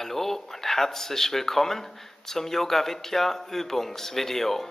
Hallo und herzlich willkommen zum Yoga Vidya Übungsvideo.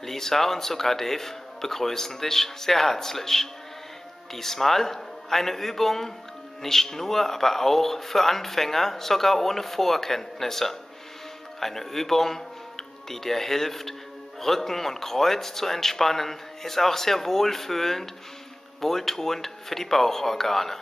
Lisa und Sukadev begrüßen dich sehr herzlich. Diesmal eine Übung nicht nur, aber auch für Anfänger, sogar ohne Vorkenntnisse. Eine Übung, die dir hilft, Rücken und Kreuz zu entspannen, ist auch sehr wohlfühlend, wohltuend für die Bauchorgane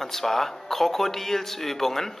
und zwar Krokodilsübungen,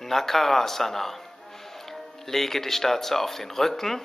Nakarasana. Lege dich dazu auf den Rücken.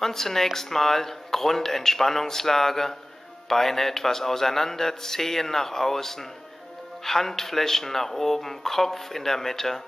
Und zunächst mal Grundentspannungslage, Beine etwas auseinander, Zehen nach außen, Handflächen nach oben, Kopf in der Mitte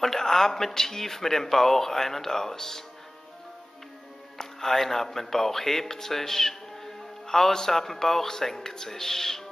und atme tief mit dem Bauch ein und aus. Einatmen, Bauch hebt sich. Ausatmen, Bauch senkt sich.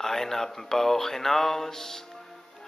Einatmen, Bauch hinaus.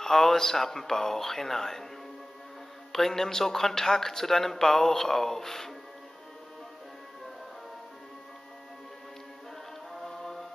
Ausatmen, Bauch hinein. Bring nimm so Kontakt zu deinem Bauch auf.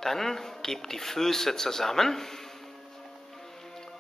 Dann gib die Füße zusammen.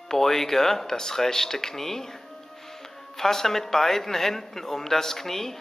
Beuge das rechte Knie. Fasse mit beiden Händen um das Knie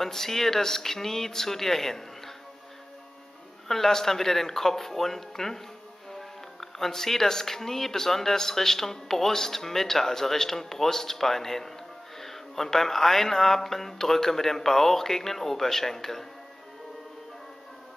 und ziehe das Knie zu dir hin. Und lass dann wieder den Kopf unten und zieh das Knie besonders Richtung Brustmitte, also Richtung Brustbein hin. Und beim Einatmen drücke mit dem Bauch gegen den Oberschenkel.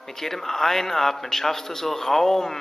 Mit jedem Einatmen schaffst du so Raum,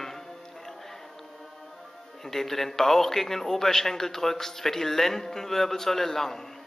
indem du den Bauch gegen den Oberschenkel drückst, wird die Lendenwirbelsäule lang.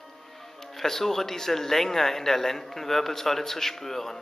Versuche diese Länge in der Lendenwirbelsäule zu spüren.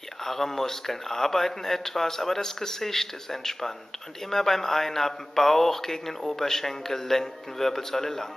Die Armmuskeln arbeiten etwas, aber das Gesicht ist entspannt. Und immer beim Einatmen Bauch gegen den Oberschenkel, Lendenwirbelsäule lang.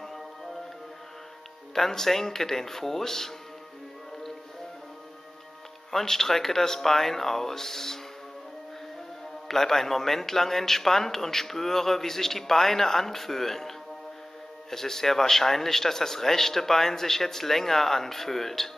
Dann senke den Fuß und strecke das Bein aus. Bleib einen Moment lang entspannt und spüre, wie sich die Beine anfühlen. Es ist sehr wahrscheinlich, dass das rechte Bein sich jetzt länger anfühlt.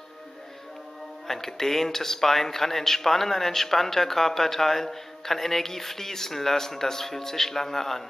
Ein gedehntes Bein kann entspannen, ein entspannter Körperteil kann Energie fließen lassen, das fühlt sich lange an.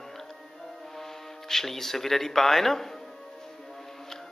Schließe wieder die Beine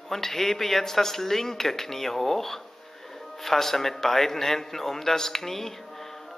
und hebe jetzt das linke Knie hoch, fasse mit beiden Händen um das Knie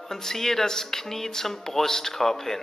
und ziehe das Knie zum Brustkorb hin.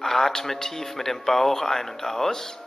Atme tief mit dem Bauch ein und aus.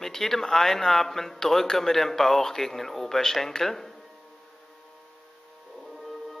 Mit jedem Einatmen drücke mit dem Bauch gegen den Oberschenkel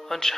und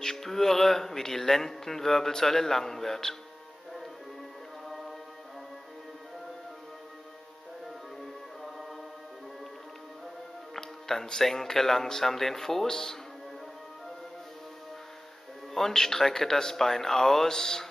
spüre, wie die Lendenwirbelsäule lang wird. Dann senke langsam den Fuß und strecke das Bein aus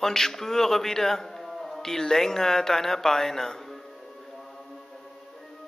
und spüre wieder die Länge deiner Beine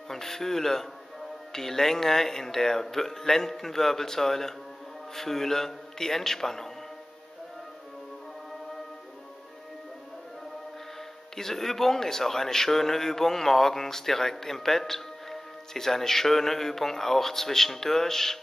und fühle die Länge in der Lendenwirbelsäule, fühle die Entspannung. Diese Übung ist auch eine schöne Übung morgens direkt im Bett. Sie ist eine schöne Übung auch zwischendurch,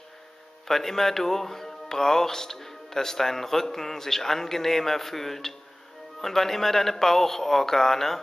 wann immer du brauchst, dass dein Rücken sich angenehmer fühlt und wann immer deine Bauchorgane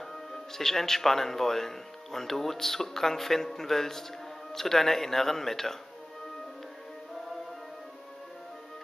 sich entspannen wollen und du Zugang finden willst zu deiner inneren Mitte.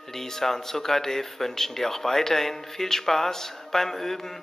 Lisa und Sukadev wünschen dir auch weiterhin viel Spaß beim Üben.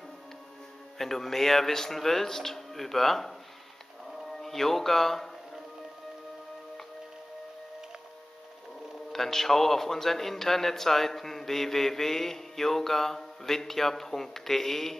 Wenn du mehr wissen willst über Yoga, dann schau auf unseren Internetseiten www.yogavidya.de.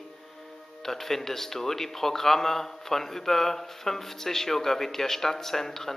Dort findest du die Programme von über 50 Yoga Vidya Stadtzentren,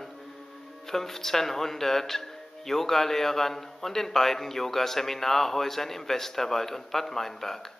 1500 Yogalehrern und den beiden Yoga Seminarhäusern im Westerwald und Bad Meinberg.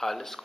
Alles gut.